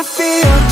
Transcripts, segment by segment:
I feel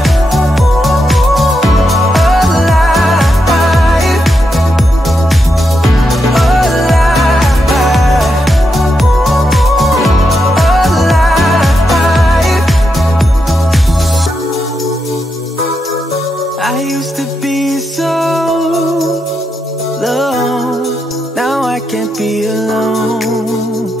alone.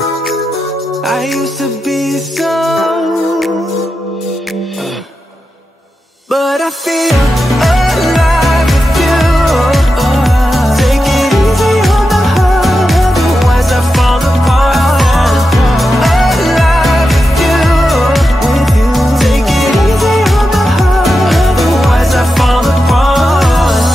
I used to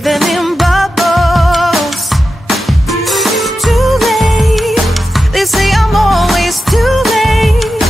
bathing in bubbles. Too late, they say I'm always too late,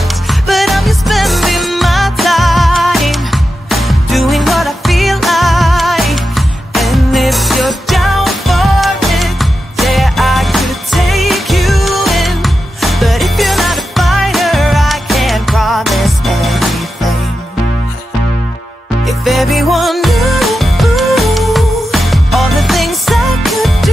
but I'm just spending my time doing what I feel like, and if you're.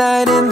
night in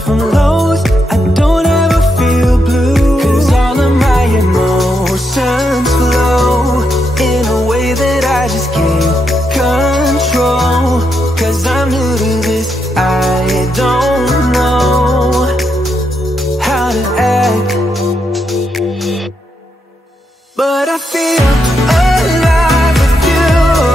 from low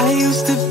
I used to